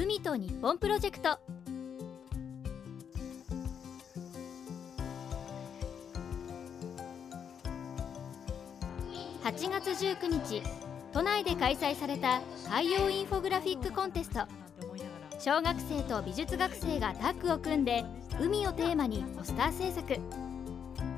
海と日本プロジェクト。8月19日都内で開催された海洋インフォグラフィックコンテスト。小学生と美術学生がタッグを組んで海をテーマにポスター制作。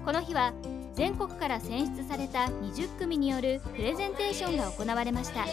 この日は全国から選出された20組によるプレゼンテーションが行われました。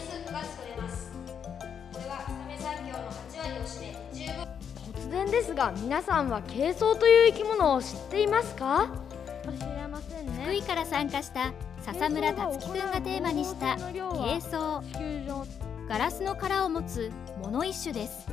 然ですが皆さんはケイソウという生き物を知っていますか？知れませんね。福井から参加した笹村達樹くんがテーマにした軽装。ガラスの殻を持つモノ一種です。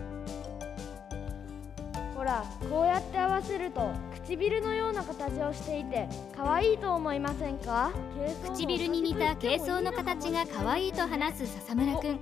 ほらこうやって合わせると唇のような形をしていて可愛いと思いませんか？唇に似た軽装の形が可愛いと話す笹村くん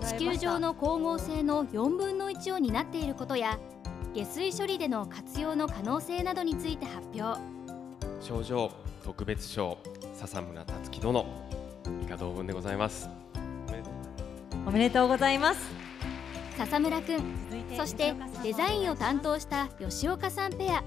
地球上の光合成の4分の1を担っていることや下水処理での活用の可能性などについて発表。賞状特別賞笹村達樹殿。以下同文でございます。おめでとうございます。笹村くんそしてデザインを担当した吉岡さんペア。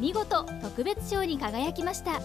見事特別賞に輝きました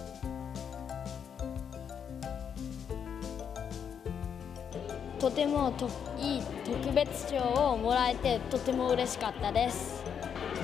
とてもといい特別賞をもらえてとても嬉しかったです。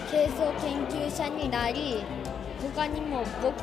軽装研究者になり他にも僕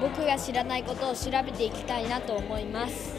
僕が知らないことを調べていきたいなと思います。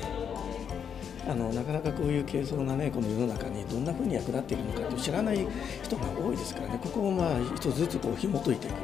あのなかなかこういう軽装がねこの世の中にどんなふうに役立っているのかって知らない人が多いですからね。ここをまあ一つずつこう紐解いていく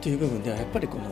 という部分ではやっぱりこの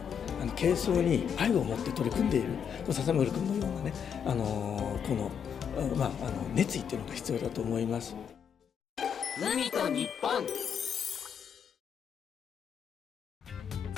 あの軽装に愛を持って取り組んでいる笹村君のようなねあのこのまあ、あの熱意っていうのが必要だと思います。海と日本。チ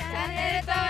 ャンネル登録。